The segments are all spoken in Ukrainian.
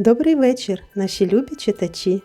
Добрий вечір, наші любі читачі.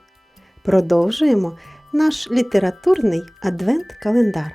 Продовжуємо наш літературний адвент-календар.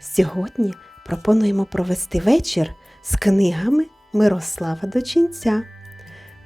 Сьогодні пропонуємо провести вечір з книгами Мирослава Дочинця.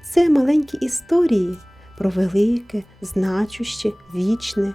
Це маленькі історії про велике, значуще, вічне.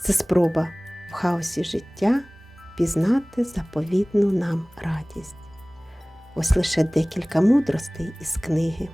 Це спроба в хаосі життя пізнати заповітну нам радість. Ось лише декілька мудростей із книги.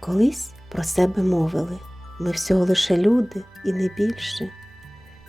Колись про себе мовили, ми всього лише люди і не більше.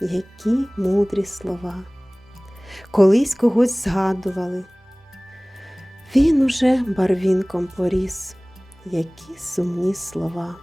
Які мудрі слова. Колись когось згадували. Він уже барвінком поріс, які сумні слова.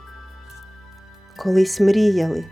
Колись мріяли,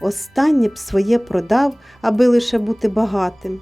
останнє б своє продав, аби лише бути багатим.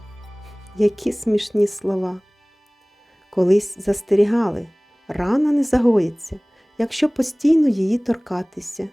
Які смішні слова. Колись застерігали, рана не загоїться якщо постійно її торкатися.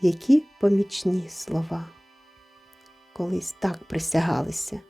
Які помічні слова. Колись так присягалися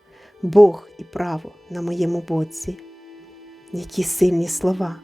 Бог і право на моєму боці. Які сильні слова.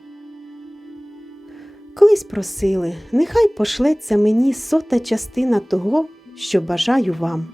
Колись просили, нехай пошлеться мені сота частина того, що бажаю вам.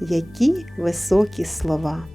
Які високі слова.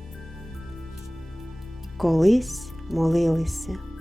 Колись молилися.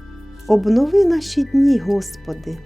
Обнови наші дні, Господи,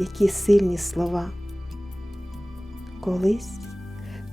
які сильні слова. Колись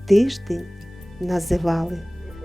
тиждень називали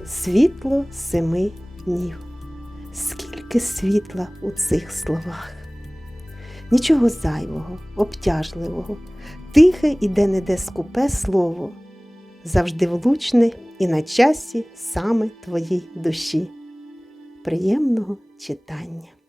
світло семи днів. Скільки світла у цих словах, нічого зайвого, обтяжливого, тихе і де-не-де скупе слово, завжди влучне і на часі саме твоїй душі. Приємного читання!